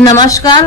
नमस्कार.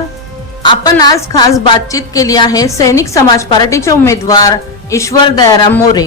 आपण आज खास बातचीत केली आहे सैनिक समाज पार्टीचे उमेदवार ईश्वर दयाराम मोरे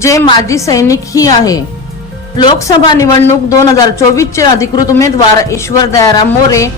जे माजी सैनिक ही आहे. लोकसभा निवडणूक दोन हजार चोवीस चे अधिकृत उमेदवार ईश्वर दयाराम मोरे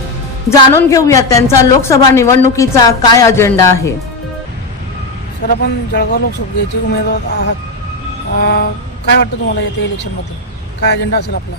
जाणून घेऊया त्यांचा लोकसभा निवडणुकीचा काय अजेंडा आहे. सर आपण जळगाव लोकसभेचे उमेदवार आहात. काय वाटतं तुम्हाला येत्या इलेक्शनमध्ये काय अजेंडा असेल आपला?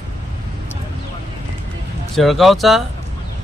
जळगावचा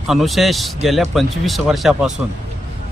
अनुशेष गेल्या पंचवीस वर्षापासून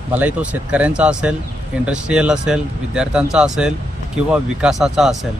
मलाही तो शेतकऱ्यांचा असेल इंडस्ट्रीयल असेल विद्यार्थ्यांचा असेल किंवा विकासाचा असेल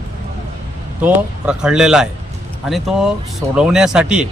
तो प्रखडलेला आहे. आणि तो सोडवण्यासाठी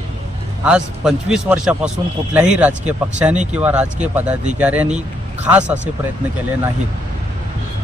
आज पंचवीस वर्षापासून कुठल्याही राजकीय पक्षांनी किंवा राजकीय पदाधिकाऱ्यांनी खास असे प्रयत्न केले नाहीत.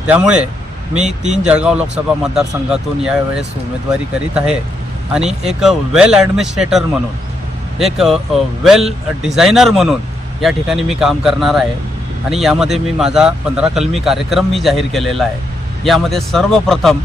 त्यामुळे मी तीन जळगाव लोकसभा मतदारसंघातून यावेळेस उमेदवारी करीत आहे. आणि एक वेल ॲडमिनिस्ट्रेटर म्हणून एक वेल डिझायनर म्हणून या ठिकाणी मी काम करणार आहे. आणि यामध्ये मी माझा पंधरा कलमी कार्यक्रम मी जाहीर केलेला आहे. यामध्ये सर्वप्रथम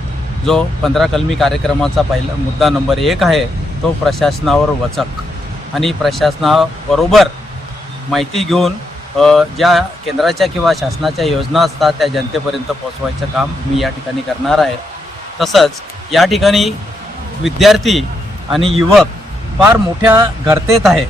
जो पंधरा कलमी कार्यक्रमाचा पहिला मुद्दा नंबर एक आहे तो प्रशासनावर वचक. आणि प्रशासनाबरोबर माहिती घेऊन ज्या केंद्राच्या किंवा शासनाच्या योजना असतात त्या जनतेपर्यंत पोचवायचं काम मी या ठिकाणी करणार आहे. तसंच या ठिकाणी विद्यार्थी आणि युवक फार मोठ्या गर्तेत आहे.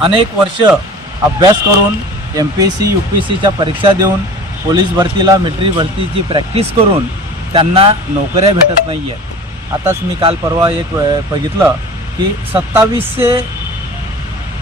अनेक वर्ष अभ्यास करून M P S C U P S सीच्या परीक्षा देऊन पोलीस भरतीला मिलिटरी भरतीची प्रॅक्टिस करून त्यांना नोकऱ्या भेटत नाही आहेत आताच मी काल परवा एक बघितलं की सत्तावीसशे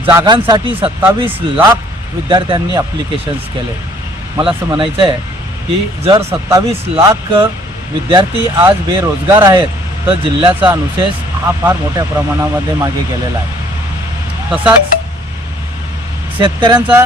जागांसाठी सत्तावीस लाख विद्यार्थ्यांनी अप्लिकेशन्स केले. मला असं म्हणायचं आहे की जर सत्तावीस लाख विद्यार्थी आज बेरोजगार आहेत तर जिल्ह्याचा अनुशेष हा फार मोठ्या प्रमाणामध्ये मागे गेलेला आहे. तसाच शेतकऱ्यांचा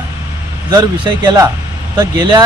जर विषय केला तर गेल्या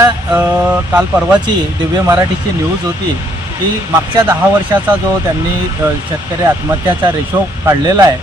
काल परवाची दिव्य मराठीची न्यूज होती की मागच्या दहा वर्षाचा जो त्यांनी शेतकरी आत्महत्याचा रेशो काढलेला आहे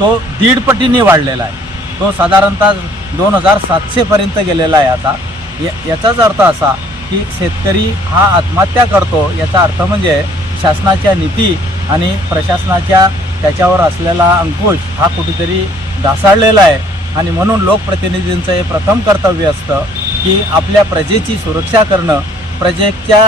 तो दीड पटीने वाढलेला आहे. तो साधारणतः दोन हजार सातशेपर्यंत गेलेला आहे आता. या याचाच अर्थ असा की शेतकरी हा आत्महत्या करतो याचा अर्थ म्हणजे शासनाच्या नीती आणि प्रशासनाच्या त्याच्यावर असलेला अंकुश हा कुठेतरी ढासाळलेला आहे. आणि म्हणून लोकप्रतिनिधींचं हे प्रथम कर्तव्य असतं की आपल्या प्रजेची सुरक्षा करणं प्रजेच्या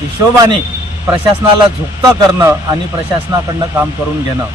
हिशोबाने प्रशासनाला झुकतं करणं आणि प्रशासनाकडनं काम करून घेणं.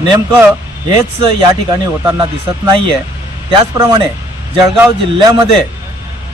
नेमकं हेच या ठिकाणी होताना दिसत नाही आहे त्याचप्रमाणे जळगाव जिल्ह्यामध्ये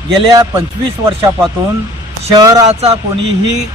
गेल्या पंचवीस वर्षापासून शहराचा कोणीही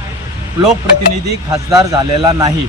लोकप्रतिनिधी खासदार झालेला नाही.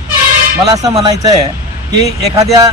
मला असं म्हणायचं आहे की एखाद्या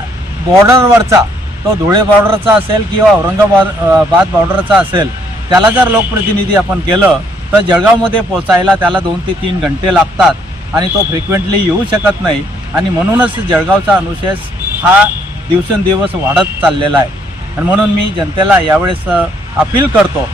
बॉर्डरवरचा तो धुळे बॉर्डरचा असेल किंवा औरंगाबाद बाद बॉर्डरचा असेल त्याला जर लोकप्रतिनिधी आपण केलं तर जळगावमध्ये पोचायला त्याला दोन ते तीन घंटे लागतात आणि तो फ्रिक्वेंटली येऊ शकत नाही. आणि म्हणूनच जळगावचा अनुशेष हा दिवसेंदिवस वाढत चाललेला आहे. आणि म्हणून मी जनतेला यावेळेस अपील करतो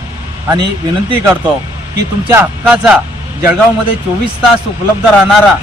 आणि विनंती करतो की तुमच्या हक्काचा जळगावमध्ये चोवीस तास उपलब्ध राहणारा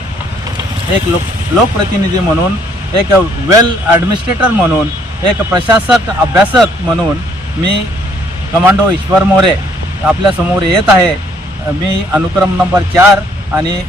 एक लोक लोकप्रतिनिधी म्हणून एक वेल ॲडमिनिस्ट्रेटर म्हणून एक प्रशासक अभ्यासक म्हणून मी कमांडो ईश्वर मोरे आपल्यासमोर येत आहे. मी अनुक्रम नंबर चार आणि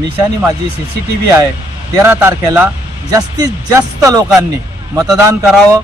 निशाणी माझी सी सी टी व्ही आहे. तेरा तारखेला जास्तीत जास्त लोकांनी मतदान करावं.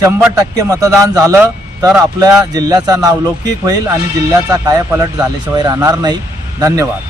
शंभर टक्के मतदान झालं तर आपल्या जिल्ह्याचा नाव लौकिक होईल आणि जिल्ह्याचा कायापलट झाल्याशिवाय राहणार नाही. धन्यवाद.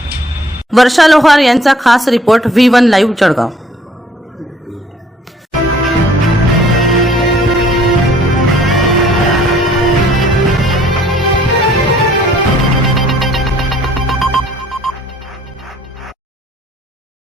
वर्षा लोहार यांचा खास report V one live Jalgaon.